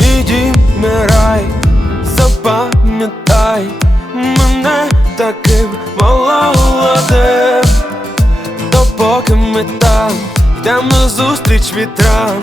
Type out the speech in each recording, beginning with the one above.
Відімирай, запам'ятай мене таким молодим Допоки ми там йдемо назустріч вітрам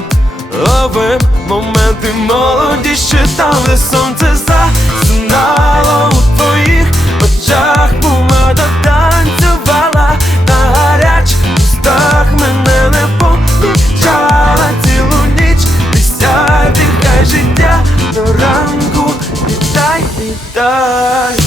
Ловим моменти молоді, ще там, де сонце засинало у твоїх очах. Помада танцювала на гарячих устах Мене не помічала цілу ніч. Присяй, дихай життя до ранку. Вітай, вітай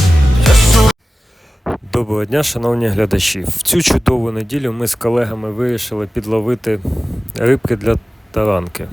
Доброго дня, шановні глядачі. В цю чудову неділю ми з колегами вирішили підловити рибки для таранки.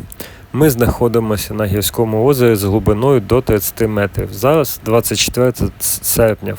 Ми знаходимося на гірському озері з глибиною до 30 метрів. Зараз 24 серпня.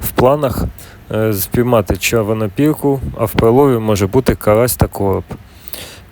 В, планах е, спіймати червонопірку, а в прилові може бути карась та короб.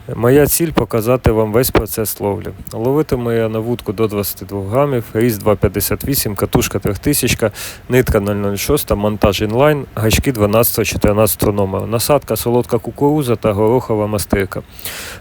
Моя ціль показати вам весь процес ловлі. Ловитиму я на вудку до 22 грамів, різ 2,58, катушка 3000, нитка 006, монтаж інлайн, гачки 12-14 номеру, насадка солодка кукуруза та горохова мастирка.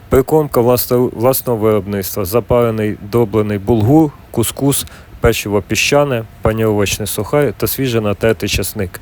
Прикормка власно- власного виробництва, запарений доблений булгур, кускус, печиво піщане, паніровочний сухар та свіжий натертий часник.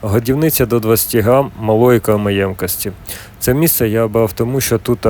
Годівниця до 20 грам малої кормоємкості. Це місце я обрав тому, що тут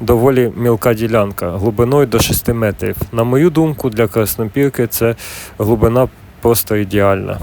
доволі мілка ділянка, глибиною до 6 метрів. На мою думку, для краснопірки це глибина просто ідеальна.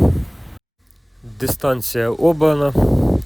Дистанція обрана.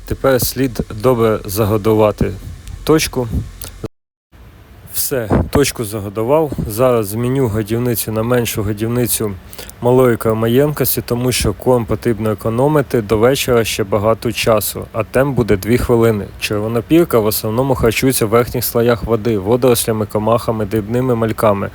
Тепер слід добре загодувати точку. Все, точку загодував. Зараз зміню годівницю на меншу годівницю малої кормоємкості, тому що корм потрібно економити до вечора ще багато часу, а темп буде 2 хвилини. Червонопірка в основному харчується в верхніх слоях води, водорослями, комахами, дрібними мальками.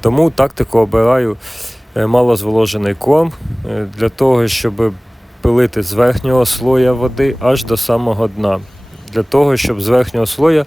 Тому тактику обираю е, малозволожений корм е, для того, щоб пилити з верхнього слоя води аж до самого дна. Для того, щоб з верхнього слоя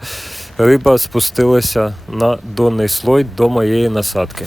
риба спустилася на донний слой до моєї насадки.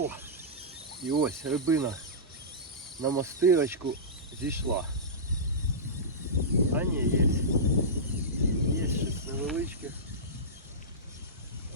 О, і ось рибина на мастирочку зійшла. А ні, є. Є щось невеличке.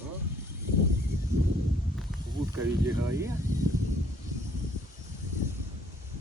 О. Вудка відіграє.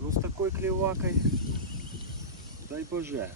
Ну з такою клівакою. Дай Боже.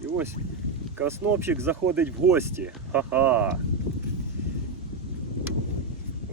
І ось краснопчик заходить в гості. Ха-ха.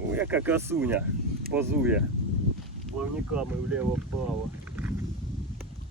О, яка красуня Позує плавниками вліво-вправо.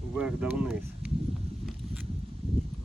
Вверх да вниз.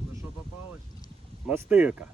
На що попалось? Мастирка.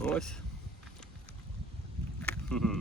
Ось. Хм.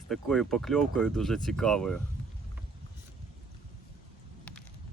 З такою покльовкою дуже цікавою.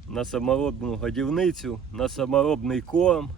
На саморобну годівницю, на саморобний корм,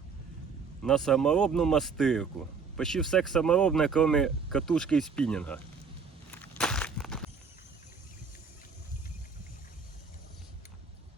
на саморобну мастирку. Почти все саморобне, крім катушки і спінінга.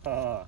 Ага.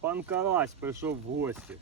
Пан Карась прийшов в гості.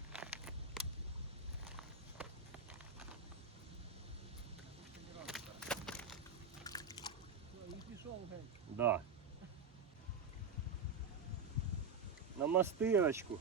Да. На мастирочку.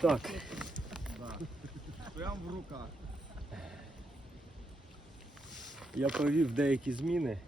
Так. Прям в руках. я провів деякі зміни,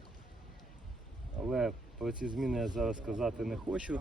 але про ці зміни я зараз сказати не хочу.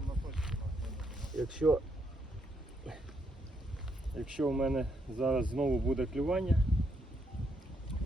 Якщо, якщо у мене зараз знову буде клювання,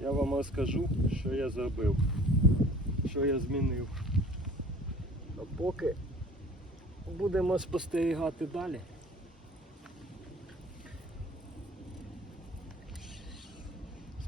я вам розкажу, що я зробив, що я змінив. А поки будемо спостерігати далі.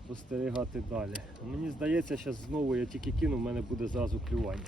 Спостерігати далі. Мені здається, зараз знову я тільки кину, в мене буде зразу клювання.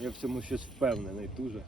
Я в цьому щось впевнений дуже.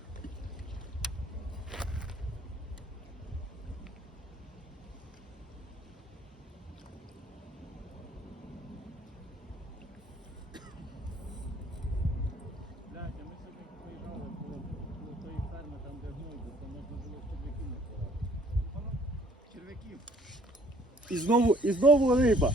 І знову, і знову риба.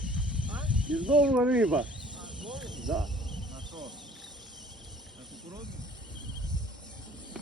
І знову риба. А, зловив? Да. На що? На кукурудзу?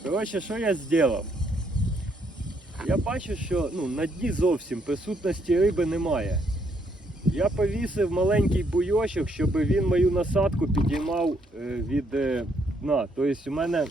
Коротше, що я зробив? Я бачу, що ну, на дні зовсім присутності риби немає. Я повісив маленький буйочок, щоб він мою насадку підіймав е, від е, дна. Тобто у мене,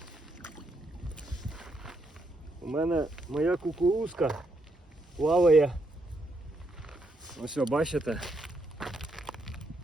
у мене моя кукурузка плаває. Ось, бачите?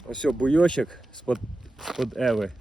Ось буйочок з-под, з-под Еви.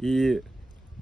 І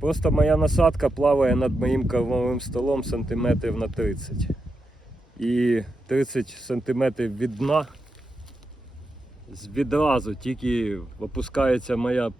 Просто моя насадка плаває над моїм кормовим столом сантиметрів на 30. І 30 сантиметрів від дна відразу тільки опускається моя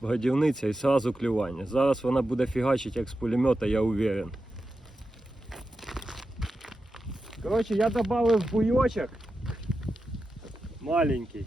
годівниця і зразу клювання. Зараз вона буде фігачити як з пулемета, я уверен. Коротше, я додав буйочок маленький.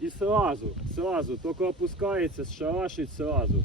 І сразу, сразу, тільки опускається, шарашить сразу.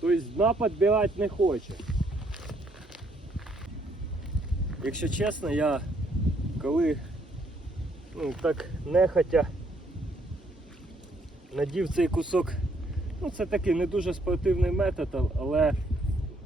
Тобто дна підбирати не хоче. Якщо чесно, я коли ну, так нехотя надів цей кусок, ну це такий не дуже спортивний метод, але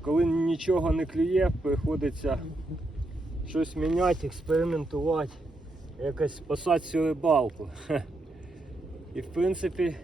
коли нічого не клює, приходиться щось міняти, експериментувати, якось спасати цю рибалку. І в принципі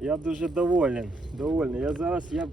я дуже доволен. довольний. Я зараз я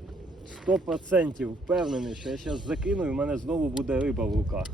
100% впевнений, що я зараз закину і в мене знову буде риба в руках.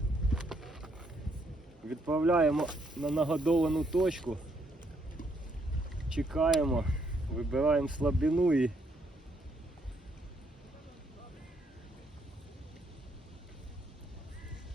Відправляємо на нагодовану точку. Чекаємо, вибираємо слабину і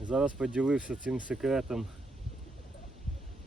зараз поділився цим секретом.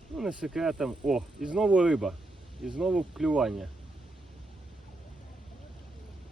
Ну не секретом. О, і знову риба. І знову клювання.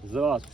Зразу.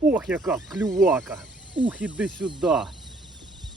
Ох, яка клювака! Ух, іди сюди.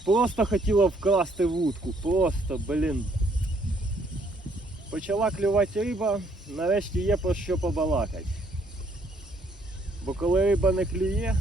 Просто хотіла вкрасти вудку. Просто, блін. Почала клювати риба, нарешті є про що побалакати. Бо коли риба не клює,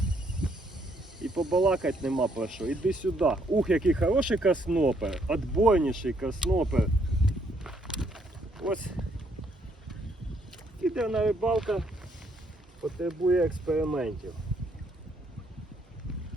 і побалакати нема про що. Іди сюди. Ух, який хороший краснопер. Отбойніший краснопер. Ось фідерна рибалка потребує експериментів.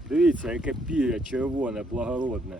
Дивіться, яке піря червоне, благородне.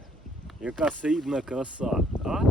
Яка срібна краса. А?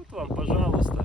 От вам, пожалуйста.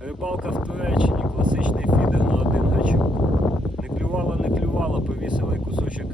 Рибалка в Туреччині, класичний фідер на один гачок. Не клювала, не клювала, повісили кусочок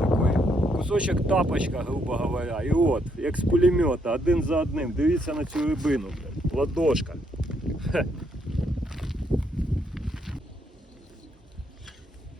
такої. Кусочок тапочка, грубо говоря. І от, як з пулемета, один за одним. Дивіться на цю рибину, блядь. Ладошка.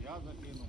Я закинув.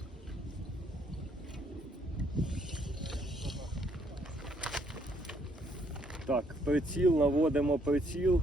Так, приціл, наводимо приціл,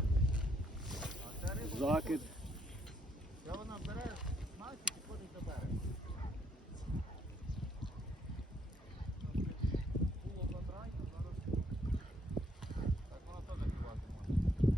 закид. Вона бере, значить і ходить до берега. Було задрай, а зараз. Так вона теж клювати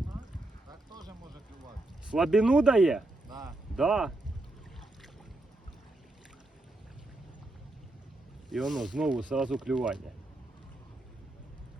може. Так теж може клювати. Слабину дає? Да. Да. І воно знову сразу клювання.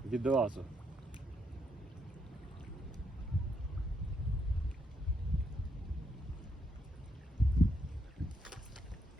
Відразу.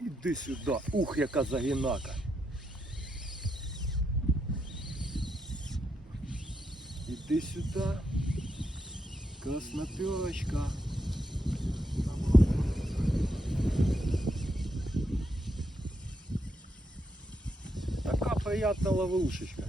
Іди сюди. Ух, яка загинака. Іди сюди. Красноперочка. Така приятна ловушечка.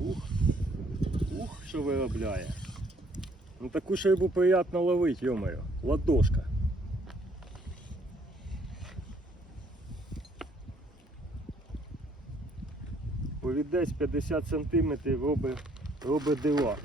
Ух, ух, що виробляє. Ну таку шайбу приємно ловити, йомаю, ладошка. Повідець 50 см робить, робить дива.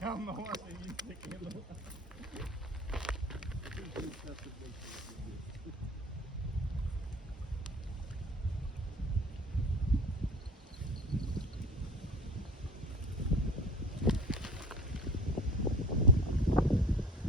Я на ваше місце кинув.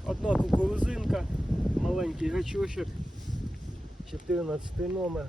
Одна кукурузинка, маленький гачочок, 14 номер.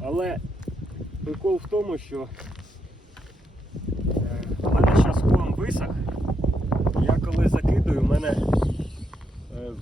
Але прикол в тому, що е, в мене зараз корм висох. Я коли закидаю, в мене е,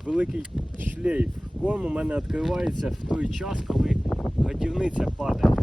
великий шлейф. Корм у мене відкривається в той час, коли годівниця падає.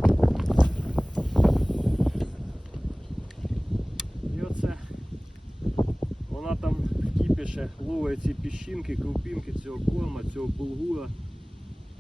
кіпіше ловить ці піщинки, крупинки цього корма, цього булгура.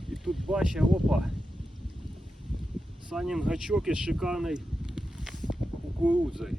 І тут бачить, опа, Санін гачок із шикарною кукурудзою.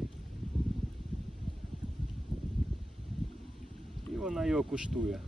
І вона його куштує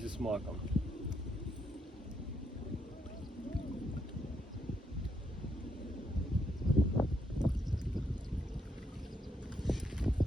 зі смаком.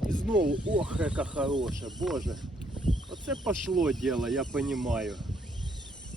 І знову, ох, яка хороша, боже. Оце пошло дело, я понимаю.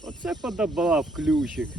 Оце подобав ключик.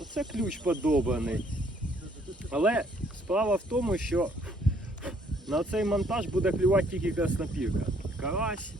Оце ключ подобаний. Але справа в тому, що на цей монтаж буде клювати тільки краснопірка. Карась,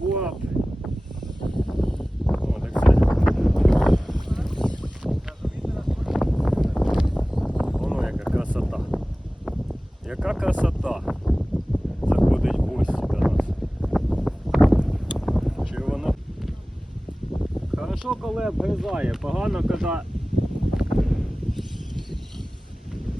короб. О, так це. Воно яка красота. Яка красота заходить в гості до нас. Чи воно? Хорошо, коли обгризає, погано, коли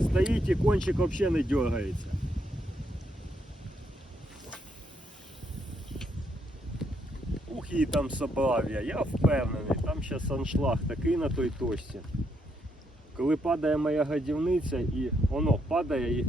стоїть і кончик взагалі не дергається. Ух, її там собрав я, я впевнений, там зараз аншлаг такий на той точці. Коли падає моя годівниця і воно падає і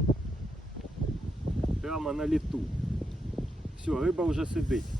прямо на літу. Все, риба вже сидить.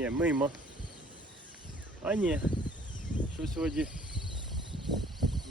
Ні, мимо. А ні. Щось вроді.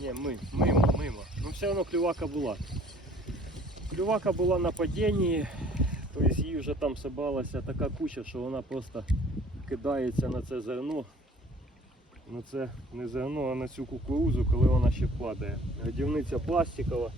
Ні, ми, мимо, мимо. Ну все одно клювака була. Клювака була на падінні, тобто їй вже там собралася така куча, що вона просто кидається на це зерно. На це не зерно, а на цю кукурузу, коли вона ще падає. Годівниця пластикова,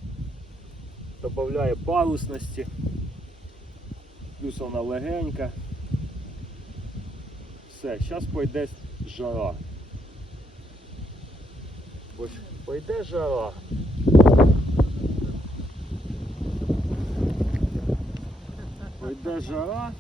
додає парусності, плюс вона легенька. Все, зараз пойде жара. Ось пойде жара. Пойде жара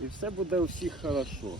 і все буде у всіх хорошо.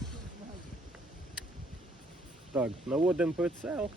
Так, наводимо прицел,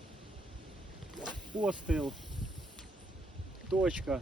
постріл, точка,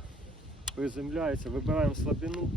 приземляється, вибираємо слабину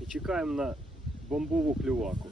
і чекаємо на бомбову клюваку.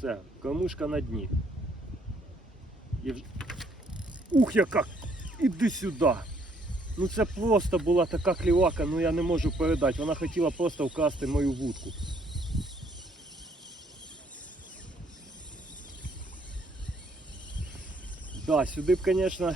Все, кормушка на дні. І. Ух, яка! Іди сюди! Ну це просто була така клівака, ну я не можу передати. Вона хотіла просто вкрасти мою вудку. Да, сюди б, звісно.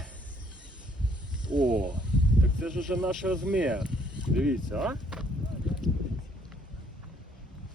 О, так це ж уже наш розмір. Дивіться, а?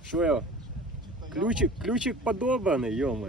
Що я? Ключик, ключик подобраний, йомо.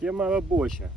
Тема рабочая.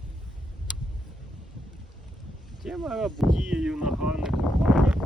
Тема робоча. Дією на гарних руках.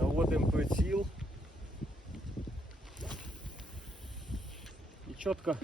Наводимо приціл. І чітко,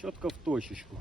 чітко в точечку,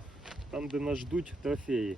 там де нас ждут трофеи.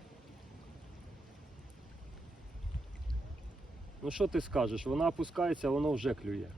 Ну що ти скажеш? Вона опускається, воно вже клює.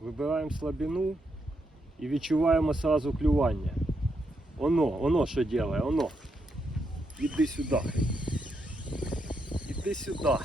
Вибираємо слабину і відчуваємо сразу клювання. Оно, оно що делає, оно. Іди сюди. Іди сюди.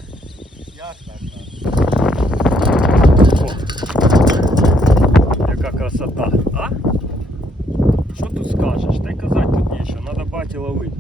Як так? так? О, яка красота, а? Що тут скажеш? Та й казати тут нічого, треба баті ловити.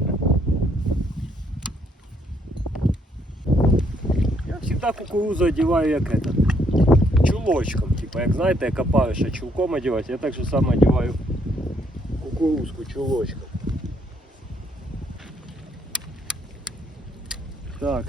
Я кукурузу одягаю як это, чулочком. Типа, як знаєте, як опариша чулком одягати, я так же само одягаю кукурузку чулочком. Так,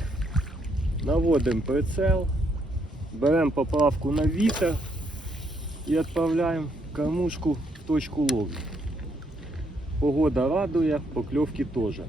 наводимо прицел. Беремо поправку на вітер і відправляємо кормушку в точку ловлі. Погода радує, покльовки теж.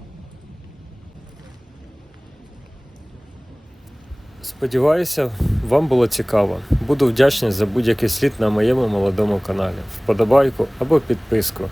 Сподіваюся, вам було цікаво. Буду вдячний за будь-який слід на моєму молодому каналі, вподобайку або підписку.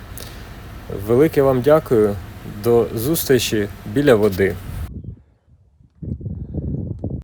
Велике вам дякую. До зустрічі біля води.